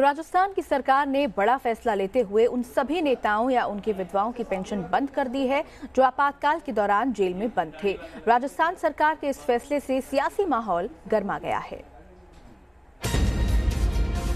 राजस्थान की सरकार ने बड़ा फैसला लेते हुए उन सभी नेताओं या उनके विधवाओं की पेंशन बंद कर दी है, जो आपातकाल के दौरान जेल में बंद थे। राजस्थान सरकार के इस फैसले से सियासी माहौल गर्मा गया है।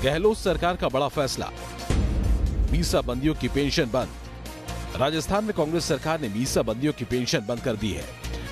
गहलोत सरकार का बड़ा फैसला। मीसा बंदियों की पेंशन बंद। राजस्थान में कांग्रेस सरकार ने मीसा बंदियों की पेंशन बंद कर दी है।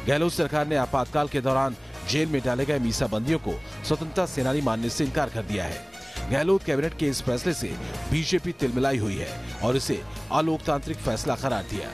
गहलोत सरकार ने आपातकाल के दौरान जेल में डाले गए मीसा बंदियों को स्वतंत्रता सेनानी मानने से इनकार कर दिया है। गहलोत कैबिनेट के इस फैसले से बीजेपी तिलमिलाई हुई है और इसे अलोकतांत्रिक फैसला करार दिया।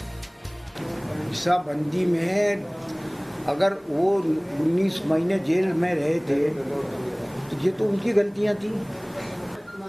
बंदी में अगर वो 19 महीने जेल में रहे थे तो ये तो उनकी गलतियाँ थी।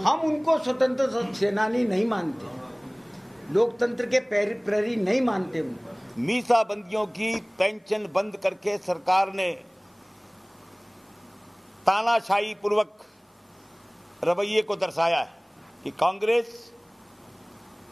हम उनको स्वतंत्र सेनानी नहीं मानते। लोकतंत्र के प्रहरी नहीं मानते उनको मीसा बंदियों की पेंशन बंद करके सरकार ने तानाशाही पूर्वक रवैये को दर्शाया है कि कांग्रेस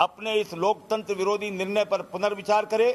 अपने इस लोकतंत्र विरोधी निर्णय पर पुनर्विचार करे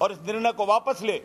और इस निर्णय को वापस ले।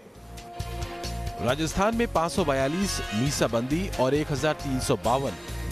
राजस्थान में 542 मीसा बंदी और एक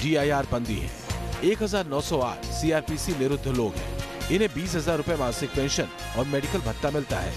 डीआईआर बंदी है। 1908 सीआरपीसी निरुद्ध लोग हैं। इन्हें बीस हज़ार रूपए मासिक पेंशन और मेडिकल भत्ता मिलता है।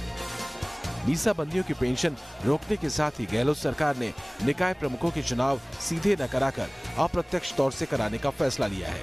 मीसा बंदियों की पेंशन रोकने के साथ ही गहलोत सरकार ने निकाय प्रमुखों के चुनाव सीधे न कराकर अप्रत्यक्ष तौर से कराने का फैसला लिया है।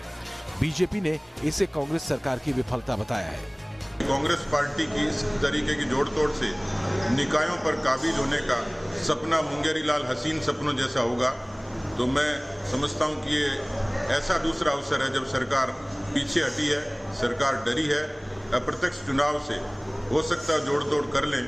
बीजेपी ने इसे कांग्रेस सरकार की विफलता बताया है। कांग्रेस पार्टी की इस तरीके की जोड़ तोड़ से निकायों पर काबिज होने का सपना मुंगेरी लाल हसीन सपनों जैसा होगा। तो मैं समझता हूँ कि ये ऐसा दूसरा अवसर है जब सरकार पीछे हटी है, सरकार डरी है, अप्रत्यक्ष चुनाव से हो सकता है जोड़ तोड़ कर लें।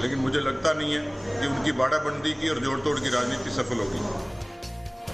लेकिन मुझे लगता नहीं है कि उनकी बाड़ाबंदी की और जोड़ तोड़ की राजनीति सफल होगी।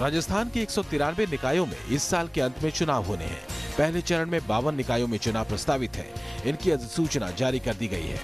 राजस्थान के एक सौ तिरानवे निकायों में इस साल के अंत में चुनाव होने हैं। पहले चरण में बावन निकायों में चुनाव प्रस्तावित है। इनकी अधिसूचना जारी कर दी गई है।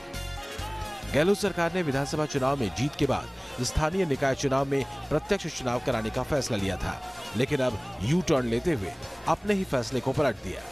गहलोत सरकार ने विधानसभा चुनाव में जीत के बाद स्थानीय निकाय चुनाव में प्रत्यक्ष चुनाव कराने का फैसला लिया था। लेकिन अब यू टर्न लेते हुए अपने ही फैसले को पलट दिया।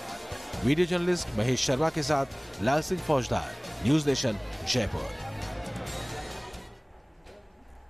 वीडियो जर्नलिस्ट महेश शर्मा के साथ लाल सिंह फौजदार, न्यूज़ नेशन, जयपुर।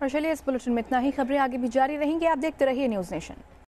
और चलिए इस बुलेटिन में इतना ही खबरें आगे भी जारी रहेंगी। आप देखते रहिए न्यूज़ नेशन।